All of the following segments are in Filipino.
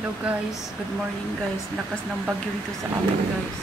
Hello guys, good morning guys. Lakas ng bagyo dito sa amin guys.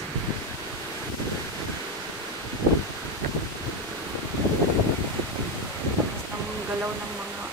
Lakas ng galaw ng mga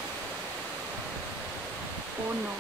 puno.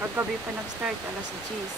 Kagabi pa nag-start, alas 10.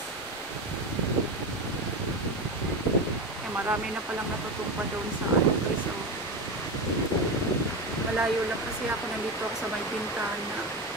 Eh, marami na palang natutumpa doon sa ano guys. So, malayo lang kasi ako nandito ako sa may bintana.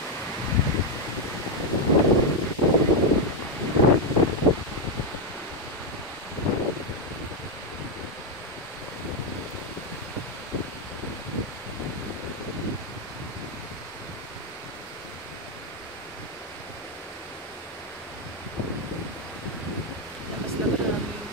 Lakas ng hangin.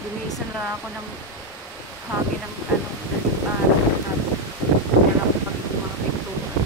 Binisan lang ako ng hangin ng ano, ng araw na yung mga pintuan.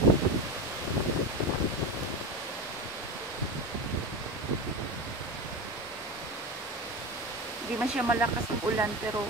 Hindi man siya malakas ang ulan pero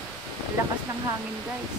lakas ng hangin guys.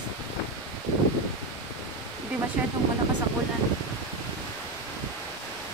Hindi masyadong malakas ang ulan.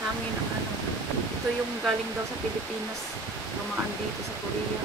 Hangin ang ano. Ito yung galing daw sa Pilipinas. Lumaan dito sa Korea.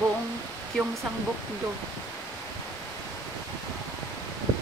Buong Gyeongsang Bukdo.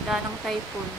Danang typhoon.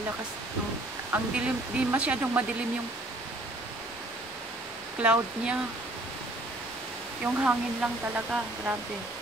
lakas ang, ang dilim di masyadong madilim yung cloud niya yung hangin lang talaga grabe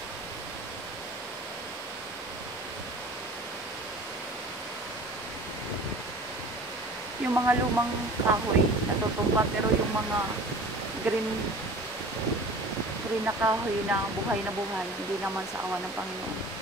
yung mga lumang kahoy natutumba pero yung mga green green na kahoy na buhay na buhay hindi naman sa awa ng Panginoon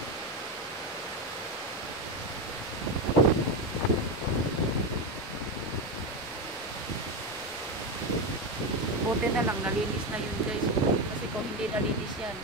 Buti na lang, nalinis na yun guys. Kasi kung hindi nalinis yan,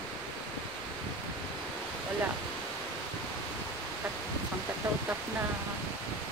wala. Kat, ang kataw-tap na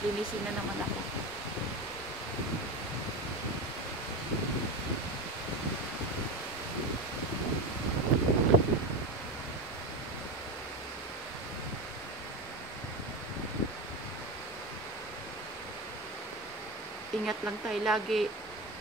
linisin na naman ako. Ingat lang tayo lagi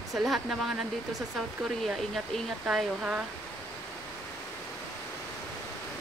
sa lahat ng mga nandito sa South Korea, ingat-ingat tayo ha.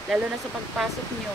Lalo na sa pagpasok nyo.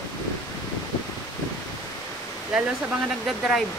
Lalo sa mga nagda-drive.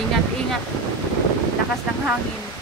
Ingat-ingat. Lakas ng hangin.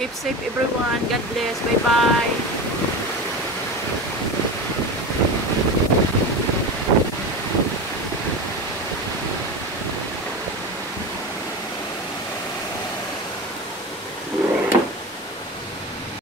Keep safe everyone. God bless. Bye-bye.